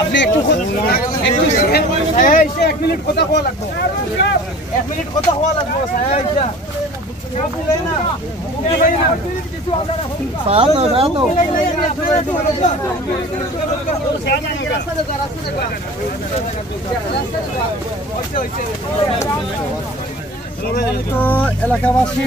আপনি একটু একটু ছায়া এসে এক মিনিট কথা হওয়া লাগবে এক মিনিট কথা হওয়া লাগবে ছায়া এসে তো এলাকাবাসী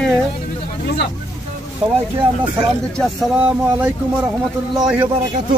সবাইকে আমরা সালাম দিচ্ছি। আসসালাম আলাইকুম রহমতুল্লাহ বারাকাত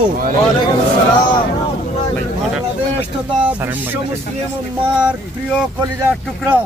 বাংলাদেশ তথা বিশ্ব মুসলিম উম্মার প্রিয় কলিজার টুকরা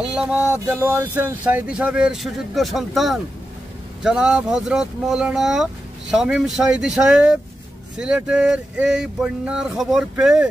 আল্লামা দেলোয়ার হোসেন সাইদি সাহেবের সুযোগ্য সন্তান জনাব হজরত মৌলানা শামীম সাইদি সাহেব সিলেটের এই বন্যার খবর পেয়ে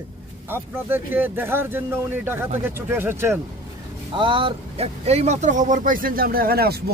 আপনাদেরকে দেখার জন্য উনি ঢাকা থেকে ছুটে এসেছেন। আর এই মাত্র খবর পাইছেন যে আমরা এখানে আসব।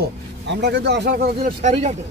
আমরা কিন্তু আসার কথা ছিল সারিঘাটে।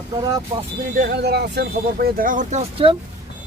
আপনারা পাঁচ মিনিট এখানে যারা আছেন, খবর পেয়ে দেখা করতে আসছেন।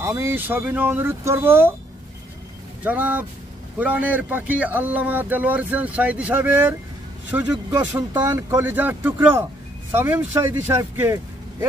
আমি সবিনয় অনুরোধ করব, জনাব কোরআনের পাখি আল্লামা দেলোয়ার হোসেন সাইদি সাহেবের সুযোগ্য সন্তান কলিজার টুকরা সামিম সাইদি সাহেবকে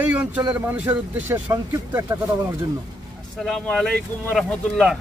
এই অঞ্চলের মানুষের উদ্দেশ্যে সংক্ষিপ্ত একটা কথা বলার জন্য। আসসালামু আলাইকুম রহমতুল্লাহ।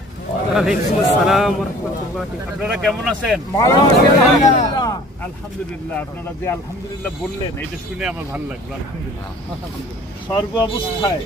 আপনারা কেমন আছেন? আলহামদুলিল্লাহ আপনারা যে আলহামদুলিল্লাহ বললেন এটা শুনে আমার ভালো লাগল আলহামদুলিল্লাহ। সর্ব অবস্থায়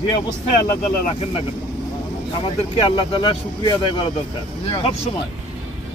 যে অবস্থায় আল্লাহ তালা রাখেন না কেন? আমাদেরকে আল্লাহ তালা শুক্রিয়া আদায় করা দরকার। সব সময়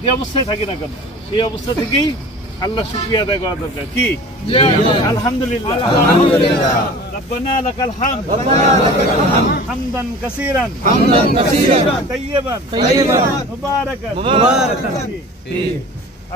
যে অবস্থায় থাকি না কেন? সেই অবস্থা থেকেই আল্লাহ শুক্রিয়া আদায় করা দরকার কি আলহামদুলিল্লাহ রব্বানা লাকাল হামদ হামদান কাসীরান طيبا মুবারাকান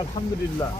আলহামদুলিল্লাহ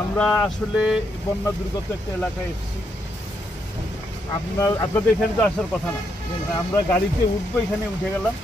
আমরা আসলে বন্যা দুর্গত একটা এলাকায় এসেছি আপনার আপনাদের এখানে তো আসার কথা না আমরা গাড়িতে উঠবো এখানে উঠে গেলাম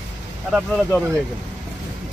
আর আপনারা জড়ো হয়ে গেলেন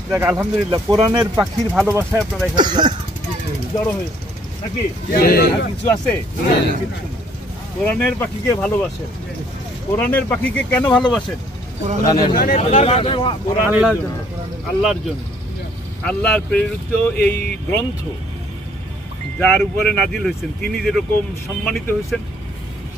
দেখ আলহামদুলিল্লাহ কোরআনের পাখির ভালোবাসায় আপনারা এখানে জড়ো হয়েছে নাকি? আর কিছু আছে? কোরআনের পাখিকে ভালোবাসেন। কোরআনের পাখিকে কেন ভালোবাসেন? কোরআনের জন্য। আল্লাহর জন্য। আল্লাহর প্রেরিত এই গ্রন্থ যার উপরে নাজিল হয়েছেন তিনি যেরকম সম্মানিত হয়েছেন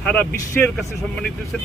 সারা বিশ্বের কাছে সম্মানিত হয়েছেন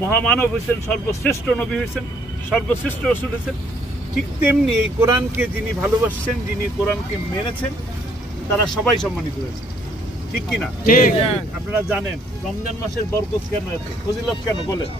মহামানব হয়েছেন সর্বশ্রেষ্ঠ নবী হয়েছেন সর্বশ্রেষ্ঠ রসুল হয়েছেন ঠিক তেমনি এই কোরআনকে যিনি ভালোবাসছেন যিনি কোরআনকে মেনেছেন তারা সবাই সম্মানিত হয়েছে। ঠিক কিনা? আপনারা জানেন রমজান মাসের বরকত কেন এত? ফজিলত কেন? বলেন।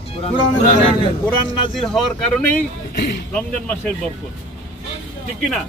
কোরআন নাজির হওয়ার কারণেই রমজান মাসের বরকত। ঠিক কিনা?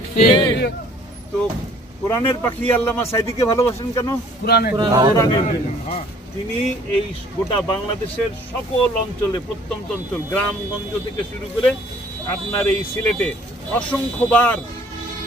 তো কোরআনের পাখি আল্লামা সাইদিকে ভালোবাসেন কেন? তিনি এই গোটা বাংলাদেশের সকল অঞ্চলে প্রত্যন্ত অঞ্চল গ্রামগঞ্জ থেকে শুরু করে আপনার এই সিলেটে অসংখ্যবার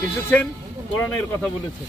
এসেছেন কোরআনের কথা বলেছেন।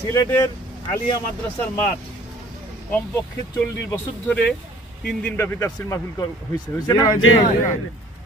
সিলেটের আলিয়া মাদ্রাসার মাঠ কমপক্ষে চল্লিশ বছর ধরে তিন দিন ব্যাপী তাফসির মাহফিল হয়েছে হয়েছে না?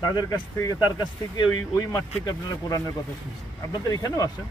তাদের কাছ থেকে তার কাছ থেকে ওই ওই মাঠ থেকে আপনারা কোরআনের কথা শুনছেন। আপনাদের এখানেও আসেন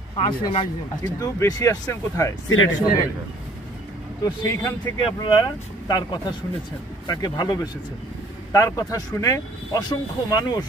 কিন্তু বেশি আসছেন কোথায়? সিলেটে। তো সেইখান থেকে আপনারা তার কথা শুনেছেন তাকে ভালোবেসেছেন। তার কথা শুনে অসংখ্য মানুষ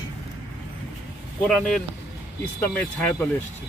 কোরআনের ইসলামের ছায়াতলে এসছে।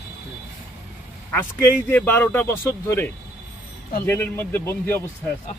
আজকে এই যে বারোটা বছর ধরে জেলের মধ্যে বন্দি অবস্থায় আছে।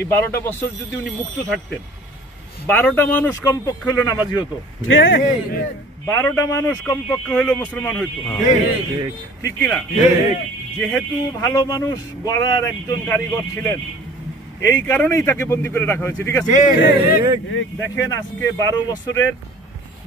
এই বারোটা বছর যদি উনি মুক্ত থাকতেন বারোটা মানুষ কমপক্ষে হলো নামাজি হতো। বারোটা মানুষ কমপক্ষে হইল মুসলমান হইতো। ঠিক। কিনা? যেহেতু ভালো মানুষ গড়ার একজন কারিগর ছিলেন এই কারণেই তাকে বন্দি করে রাখা হয়েছে ঠিক আছে? দেখেন আজকে বারো বছরের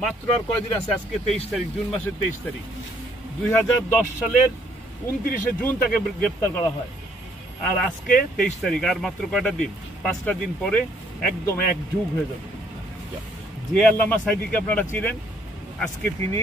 মাত্র আর কয়দিন আছে? আজকে তেইশ তারিখ জুন মাসের তেইশ তারিখ। দুই হাজার দশ সালের উনত্রিশে জুন তাকে গ্রেপ্তার করা হয়। আর আজকে তেইশ তারিখ আর মাত্র কয়টা দিন? পাঁচটা দিন পরে একদম এক যুগ হয়ে যাবে। যে আল্লামা সাইদিকে আপনারা চিনেন আজকে তিনি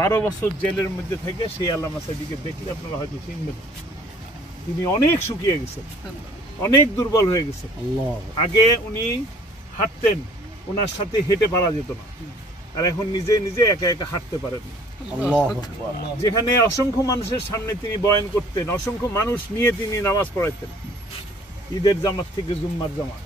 বারো বছর জেলের মধ্যে থেকে সেই আল্লামা সাইদিকে দেখলে আপনারা হয়তো চিনবেন। তিনি অনেক শুকিয়ে গেছেন অনেক দুর্বল হয়ে গেছেন। আগে উনি হাঁটতেন ওনার সাথে হেঁটে পারা যেত না। আর এখন নিজে নিজে একা একা হাঁটতে পারেন যেখানে অসংখ্য মানুষের সামনে তিনি বয়ান করতেন অসংখ্য মানুষ নিয়ে তিনি নামাজ পড়াইতেন। ঈদের জামাত থেকে জুম্মার জামাত।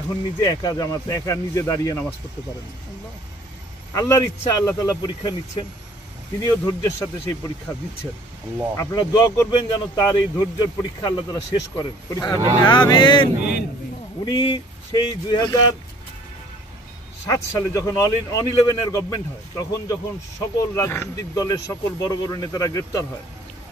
এখন নিজে একা জামাত একা নিজে দাঁড়িয়ে নামাজ পড়তে পারেন আল্লাহর ইচ্ছা আল্লাহ তালা পরীক্ষা নিচ্ছেন। তিনিও ধৈর্যের সাথে সেই পরীক্ষা দিচ্ছেন। আপনারা দোয়া করবেন যেন তার এই ধৈর্যের পরীক্ষা আল্লাহ তালা শেষ করেন। পরীক্ষা উনি সেই দুই হাজার সাত সালে যখন অল অন ইলেভেনের গভর্নমেন্ট হয় তখন যখন সকল রাজনৈতিক দলের সকল বড় বড় নেতারা গ্রেপ্তার হয়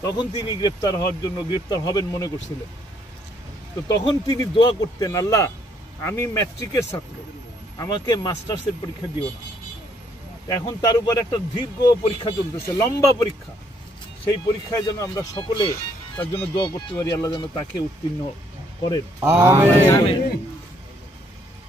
তখন তিনি গ্রেপ্তার হওয়ার জন্য গ্রেপ্তার হবেন মনে করছিলেন। তো তখন তিনি দোয়া করতেন আল্লাহ আমি ম্যাট্রিকের ছাত্র আমাকে মাস্টার্সের পরীক্ষা দিও না। এখন তার উপর একটা দীর্ঘ পরীক্ষা চলতেছে লম্বা পরীক্ষা। সেই পরীক্ষায় যেন আমরা সকলে তার জন্য দোয়া করতে পারি আল্লাহ যেন তাকে উত্তীর্ণ করেন।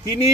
তিনি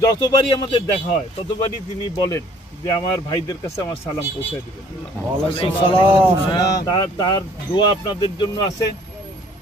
যতবারই আমাদের দেখা হয় ততবারই তিনি বলেন যে আমার ভাইদের কাছে আমার সালাম পৌঁছায় দিবেন। তার তার দোয়া আপনাদের জন্য আছে।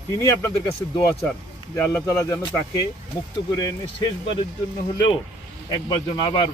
তিনি আপনাদের কাছে দোয়া চান যে আল্লাহ তালা যেন তাকে মুক্ত করে এনে শেষবারের জন্য হলেও একবার যেন আবার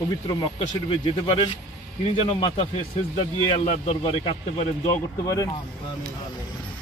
পবিত্র মক্কা শরীফে যেতে পারেন। তিনি যেন মাথা ফে সেজদা দিয়ে আল্লাহর দরবারে কাঁদতে পারেন দোয়া করতে পারেন।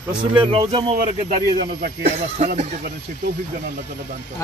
রসুলের রওজা মোবারকে দাঁড়িয়ে যেন তাকে আবার সালাম দিতে পারেন সেই তৌফিক যেন আল্লাহ তালা দান করেন।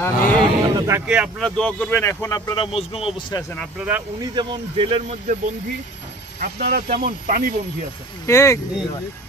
আল্লাহ তাকে আপনারা দোয়া করবেন এখন আপনারা মজলুম অবস্থায় আছেন। আপনারা উনি যেমন জেলের মধ্যে বন্দী আপনারা তেমন আছেন।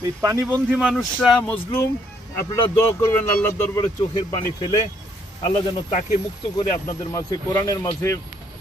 এই পানিবন্ধী মানুষরা মজলুম আপনারা দোয়া করবেন আল্লাহর দরবারে চোখের পানি ফেলে আল্লাহ যেন তাকে মুক্ত করে আপনাদের মাঝে কোরআনের মাঝে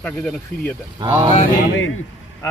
তাকে যেন ফিরিয়ে দেন।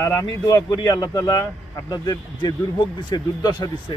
আর আমি দোয়া করি আল্লাহ তালা আপনাদের যে দুর্ভোগ দিছে দুর্দশা দিছে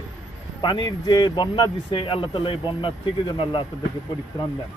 পানির যে বন্যা দিছে আল্লাহ তালা এই বন্যার থেকে যেন আল্লাহ আপনাদেরকে পরিত্রাণ দেন।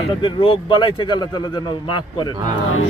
আপনাদের রোগ বালাই থেকে আল্লাহ তালা যেন মাফ করেন।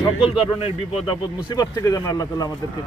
সকল ধরনের বিপদ আপদ মুসিবত থেকে যেন আল্লাহ তালা আমাদেরকে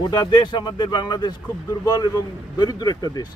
গোটা দেশ আমাদের বাংলাদেশ খুব দুর্বল এবং দরিদ্র একটা দেশ।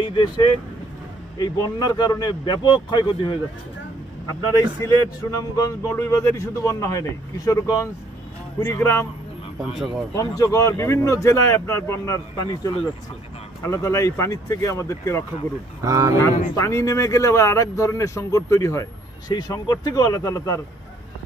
এই দেশে এই বন্যার কারণে ব্যাপক ক্ষয়ক্ষতি হয়ে যাচ্ছে। আপনার এই সিলেট সুনামগঞ্জ মৌলভীবাজারই শুধু বন্যা হয় নাই। কিশোরগঞ্জ কুড়িগ্রাম পঞ্চগড়। পঞ্চগড় বিভিন্ন জেলায় আপনার বন্যার পানি চলে যাচ্ছে। আল্লাহ তালা এই পানির থেকে আমাদেরকে রক্ষা করুন। পানি নেমে গেলে আবার আরেক ধরনের সংকট তৈরি হয়। সেই সংকট থেকেও আল্লাহ তালা তার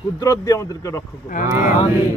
কুদরত দিয়ে আমাদেরকে রক্ষা করুন।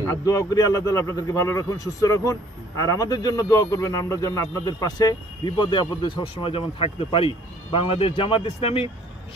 আর দোয়া করি আল্লাহ তালা আপনাদেরকে ভালো রাখুন সুস্থ রাখুন। আর আমাদের জন্য দোয়া করবেন আমরা যেন আপনাদের পাশে বিপদে আপদে সবসময় যেমন থাকতে পারি। বাংলাদেশ জামাত ইসলামী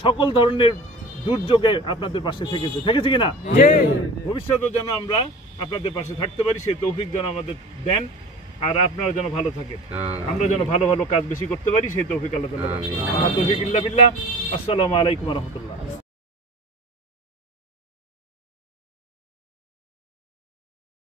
সকল ধরনের দুর্যোগে আপনাদের পাশে থেকেছে। থেকেছে কিনা? ভবিষ্যতেও যেন আমরা আপনাদের পাশে থাকতে পারি সেই তৌফিক যেন আমাদের দেন। আর আপনারা যেন ভালো থাকেন। আমরা যেন ভালো ভালো কাজ বেশি করতে পারি সেই তৌফিক আল্লাহ। তৌফিক ইল্লা বিল্লাহ। আসসালামু আলাইকুম রহমতুল্লাহ।